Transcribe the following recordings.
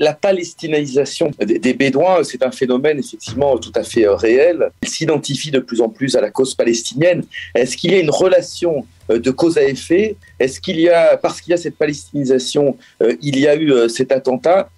la palestinisation des, Bédouins, c'est un phénomène effectivement tout à fait réel. Ils s'identifient de plus en plus à la cause palestinienne. Est-ce qu'il y a une relation de cause à effet? Est-ce qu'il y a, parce qu'il y a cette palestinisation, il y a eu cet attentat?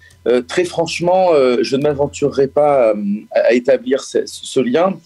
Très franchement, je ne m'aventurerai pas à établir ce lien.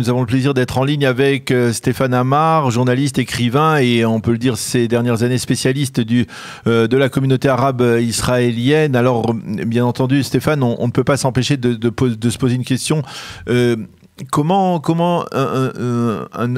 Nous avons le plaisir d'être en ligne avec euh, Stéphane Amar, journaliste, écrivain et on peut le dire ces dernières années spécialiste du, euh, de la communauté arabe israélienne. Alors bien entendu Stéphane, on, ne peut pas s'empêcher de, de, se poser une question. Euh, comment comment un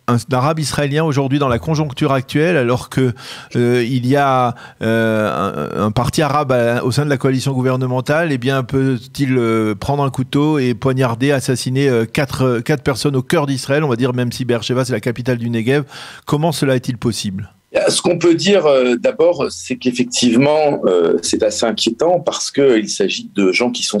arabe israélien aujourd'hui dans la conjoncture actuelle, alors que euh, il y a euh, un, parti arabe au sein de la coalition gouvernementale, eh bien peut-il euh, prendre un couteau et poignarder, assassiner quatre, quatre personnes au cœur d'Israël, on va dire, même si Beersheba c'est la capitale du Negev. Comment cela est-il possible? Ce qu'on peut dire d'abord, c'est qu'effectivement, c'est assez inquiétant parce qu'il s'agit de gens qui sont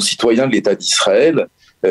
citoyens de l'État d'Israël, euh,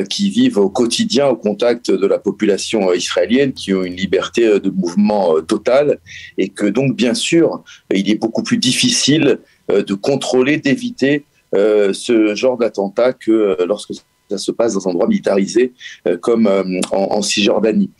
qui vivent au quotidien au contact de la population euh, israélienne, qui ont une liberté euh, de mouvement totale, et que donc, bien sûr, il est beaucoup plus difficile de contrôler, d'éviter ce genre d'attentat que lorsque ça se passe dans un endroit militarisé comme en, Cisjordanie.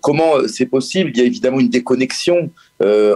comment c'est possible? Il y a évidemment une déconnexion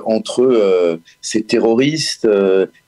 entre ces terroristes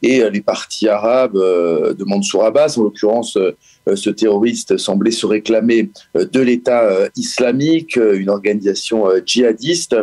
et les partis arabes de Mansour Abbas, en l'occurrence euh, ce terroriste semblait se réclamer euh, de l'État euh, islamique, une organisation djihadiste.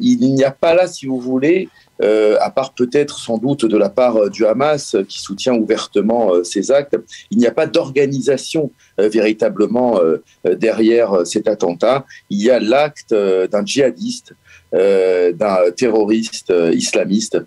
Il n'y a pas là, si vous voulez, à part peut-être sans doute de la part du Hamas qui soutient ouvertement ces actes, il n'y a pas d'organisation véritablement derrière cet attentat. Il y a l'acte d'un djihadiste d'un terroriste islamiste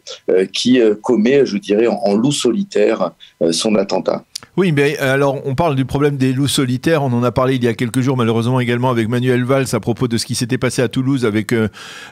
qui commet, je dirais, en loup solitaire son attentat. Oui, mais euh, alors on parle du problème des loups solitaires. On en a parlé il y a quelques jours, malheureusement également avec Manuel Valls à propos de ce qui s'était passé à Toulouse avec euh,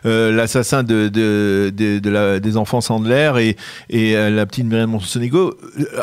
euh, l'assassin de, de, de, des enfants Sandler et, et la petite Myriam Monsonego.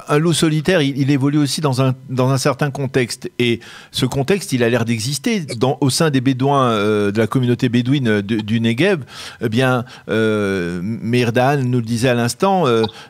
Un loup solitaire, il, évolue aussi dans un, dans un certain contexte. Et ce contexte, il a l'air d'exister au sein des Bédouins de la communauté bédouine du Negev. Eh bien, euh, nous le disait à l'instant,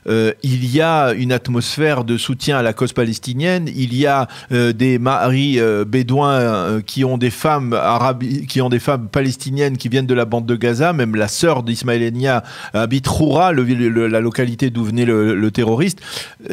il y a une atmosphère de soutien à la cause palestinienne il y a euh, des maris euh, bédouins euh, qui ont des femmes arabes, qui ont des femmes palestiniennes qui viennent de la bande de Gaza. Même la sœur d'Ismaël Enia habite Roura, la localité d'où venait le, terroriste.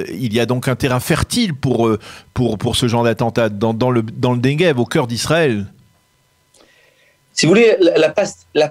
il y a donc un terrain fertile pour, pour, pour ce genre d'attentat dans, le, dans le Denguev, au cœur d'Israël. Si vous voulez, la, la,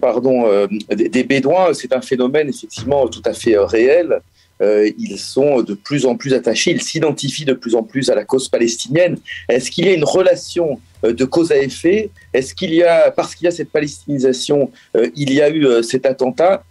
pardon, des, Bédouins, c'est un phénomène effectivement tout à fait réel. Euh, ils sont de plus en plus attachés, ils s'identifient de plus en plus à la cause palestinienne. Est-ce qu'il y a une relation euh, de cause à effet? Est-ce qu'il y a, parce qu'il y a cette palestinisation, euh, il y a eu cet attentat?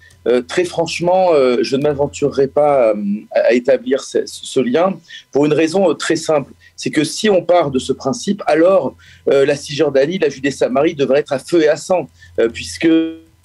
Très franchement, je ne m'aventurerai pas à établir ce, lien pour une raison très simple. C'est que si on part de ce principe, alors la Cisjordanie, la Judée-Samarie devrait être à feu et à sang, puisque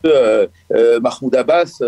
Mahmoud Abbas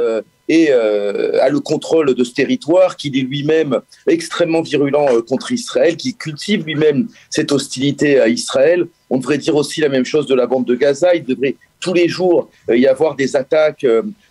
et euh, a le contrôle de ce territoire, qu'il est lui-même extrêmement virulent euh, contre Israël, qui cultive lui-même cette hostilité à Israël. On devrait dire aussi la même chose de la bande de Gaza. Il devrait tous les jours euh, y avoir des attaques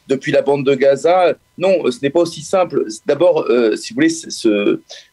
depuis la bande de Gaza. Non, ce n'est pas aussi simple. D'abord, si vous voulez,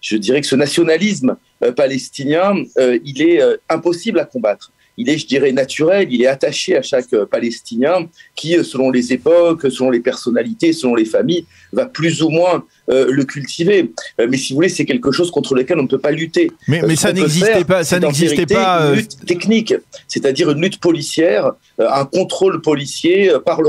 je dirais que ce nationalisme palestinien, il est impossible à combattre il est, je dirais, naturel, il est attaché à chaque euh, Palestinien qui, euh, selon les époques, selon les personnalités, selon les familles, va plus ou moins euh, le cultiver. mais si vous voulez, c'est quelque chose contre lequel on ne peut pas lutter. Mais, mais ça n'existait pas. Ça n'existait pas. Une lutte technique, c'est-à-dire une lutte policière, un contrôle policier par le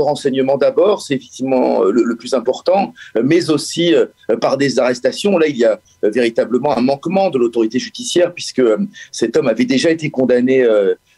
renseignement d'abord, c'est effectivement le, plus important, mais aussi par des arrestations. Là, il y a véritablement un manquement de l'autorité judiciaire puisque cet homme avait déjà été condamné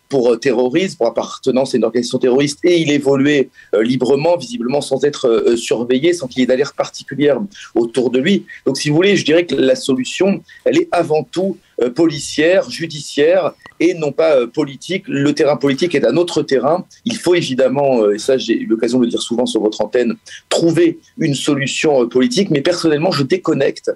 pour euh, terrorisme, pour appartenance à une organisation terroriste, et il évoluait euh, librement, visiblement sans être euh, surveillé, sans qu'il y ait d'alerte particulière autour de lui. Donc, si vous voulez, je dirais que la solution, elle est avant tout policière, judiciaire, et non pas politique. Le terrain politique est un autre terrain. Il faut évidemment, et ça j'ai eu l'occasion de le dire souvent sur votre antenne, trouver une solution politique, mais personnellement je déconnecte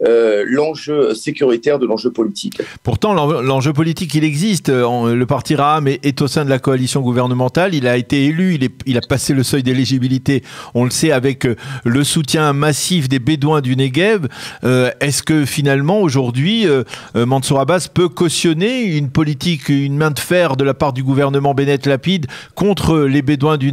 l'enjeu sécuritaire de l'enjeu politique. Pourtant, l'enjeu politique, il existe. Le parti Raham est, au sein de la coalition gouvernementale. Il a été élu, il a passé le seuil d'éligibilité, on le sait, avec le soutien massif des Bédouins du Negev. Est-ce que finalement, aujourd'hui, Mansour Abbas peut cautionner une politique, une main de fer de la part du gouvernement Bennett Lapide contre les Bédouins du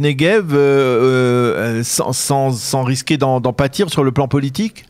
Negev euh, euh, sans, risquer d'en pâtir sur le plan politique?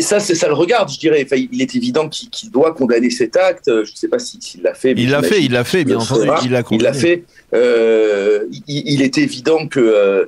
Ça, ça le regarde, je dirais. il est évident qu'il doit condamner cet acte. Je ne sais pas s'il l'a fait. Il l'a fait, il l'a fait, bien entendu. Il l'a fait. Euh, il, est évident que euh,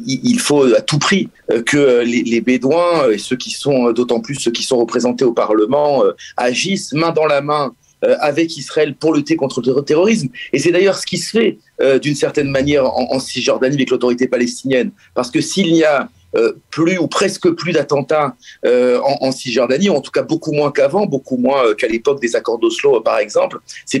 il faut à tout prix que les, Bédouins et ceux qui sont, d'autant plus ceux qui sont représentés au Parlement, agissent main dans la main avec Israël pour lutter contre le terrorisme. Et c'est d'ailleurs ce qui se fait d'une certaine manière en, Cisjordanie avec l'autorité palestinienne. Parce que s'il y a euh, plus ou presque plus d'attentats euh, en, Cisjordanie, en tout cas beaucoup moins qu'avant, beaucoup moins euh, qu'à l'époque des accords d'Oslo, par exemple, c'est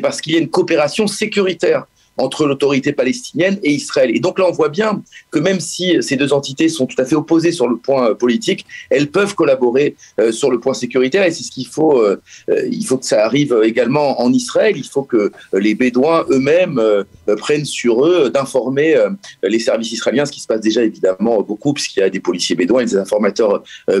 parce qu'il y a une coopération sécuritaire entre l'autorité palestinienne et Israël. Et donc là, on voit bien que même si ces deux entités sont tout à fait opposées sur le point politique, elles peuvent collaborer sur le point sécuritaire. Et c'est ce qu'il faut. il faut que ça arrive également en Israël. Il faut que les Bédouins eux-mêmes euh, prennent sur eux d'informer euh, les services israéliens, ce qui se passe déjà évidemment beaucoup, puisqu'il y a des policiers bédouins et des informateurs euh,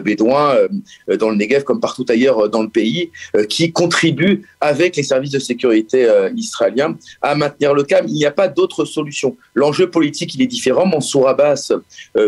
bédouins dans le Negev comme partout ailleurs dans le pays, qui contribuent avec les services de sécurité israéliens à maintenir le calme. Il n'y a pas d'autre solution. L'enjeu politique, il est différent. Mansour Abbas,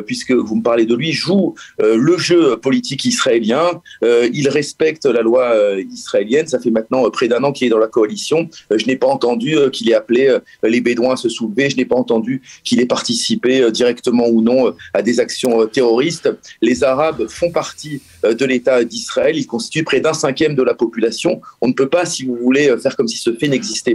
puisque vous me parlez de lui, joue le jeu politique israélien. il respecte la loi israélienne. Ça fait maintenant près d'un an qu'il est dans la coalition. je n'ai pas entendu qu'il ait appelé les Bédouins se soulever. Je n'ai pas entendu qu'il ait participé euh, directement ou non euh, à des actions euh, terroristes. Les Arabes font partie de l'État d'Israël. Ils constituent près d'un cinquième de la population. On ne peut pas, si vous voulez, faire comme si ce fait n'existait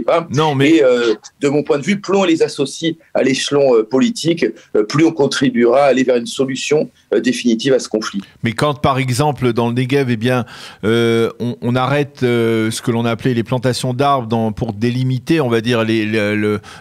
pas. Non, mais de mon point de vue, plus on les associe à l'échelon politique, plus on contribuera à aller vers une solution définitive à ce conflit. Mais quand, par exemple, dans le Negev, eh bien, on, arrête ce que l'on a appelé les plantations d'arbres pour délimiter, on va dire, les,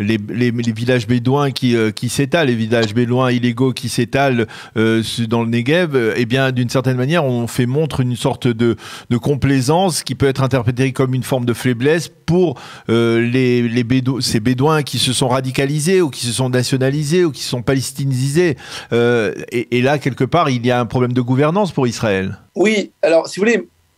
villages bédouins qui, euh, s'étalent, les villages bédouins illégaux qui s'étalent euh, dans le Negev, euh, eh bien, d'une certaine manière, on fait montre une sorte de, de, complaisance qui peut être interprétée comme une forme de faiblesse pour les, les ces bédouins qui se sont radicalisés ou qui se sont nationalisés ou qui se sont palestinisés. Et, et là, quelque part, il y a un problème de gouvernance pour Israël. Oui, alors si vous voulez,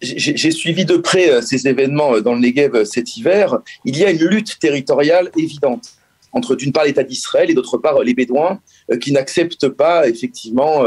j'ai suivi de près euh, ces événements euh, dans le Negev euh, cet hiver. Il y a une lutte territoriale évidente entre d'une part l'État d'Israël et d'autre part les Bédouins qui n'acceptent pas effectivement,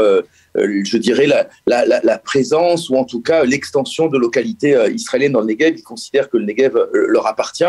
je dirais, la, présence ou en tout cas l'extension de localités israéliennes dans le Negev. Ils considèrent que le Negev leur appartient.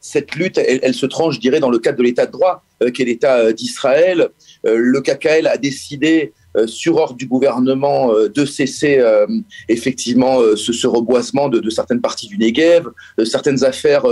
cette lutte, elle, elle, se tranche, je dirais, dans le cadre de l'État de droit qu'est l'État d'Israël. le KKL a décidé euh, sur ordre du gouvernement euh, de cesser euh, effectivement ce, reboisement de, certaines parties du Negev. certaines affaires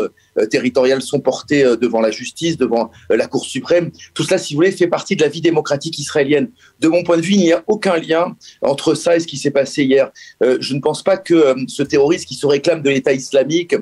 territoriales sont portées devant la justice, devant la Cour suprême. Tout cela, si vous voulez, fait partie de la vie démocratique israélienne. De mon point de vue, il n'y a aucun lien entre ça et ce qui s'est passé hier. je ne pense pas que ce terroriste qui se réclame de l'État islamique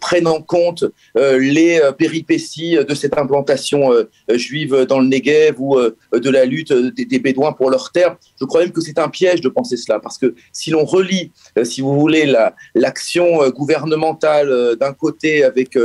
prenne en compte les péripéties de cette implantation juive dans le Negev ou de la lutte des, des Bédouins pour leur Je crois même que c'est un piège de penser cela, parce que si l'on relie, euh, si vous voulez, l'action euh, gouvernementale euh, d'un côté avec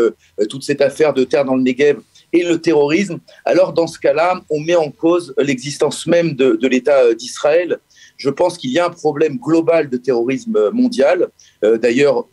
toute cette affaire de terre dans le Negev et le terrorisme, alors dans ce cas-là, on met en cause l'existence même de l'État d'Israël. Je pense qu'il y a un problème global de terrorisme mondial. D'ailleurs,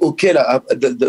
auquel,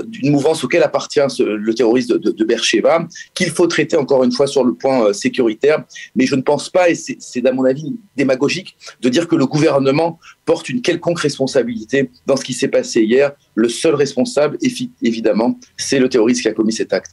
d'une mouvance auquel appartient le terroriste de, de, Beersheba, qu'il faut traiter encore une fois sur le point euh, sécuritaire. Mais je ne pense pas, et c'est à mon avis démagogique, de dire que le gouvernement porte une quelconque responsabilité dans ce qui s'est passé hier. Le seul responsable, évidemment, c'est le terroriste qui a commis cet acte.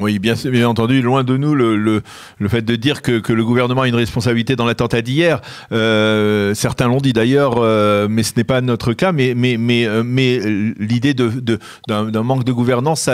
Oui, bien, entendu, loin de nous le, le, le fait de dire que, que, le gouvernement a une responsabilité dans l'attentat d'hier. Euh, certains l'ont dit d'ailleurs, euh, mais ce n'est pas notre cas. Mais, mais, mais, euh, mais l'idée de, de, d'un, manque de gouvernance,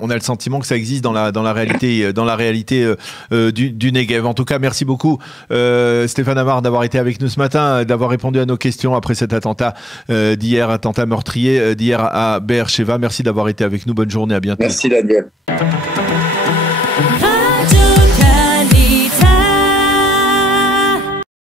on a le sentiment que ça existe dans la, dans la réalité, dans la réalité du, du Negev. En tout cas, merci beaucoup Stéphane Amar d'avoir été avec nous ce matin, d'avoir répondu à nos questions après cet attentat d'hier, attentat meurtrier d'hier à Beersheba. Merci d'avoir été avec nous. Bonne journée, à bientôt. Merci Daniel. Ha!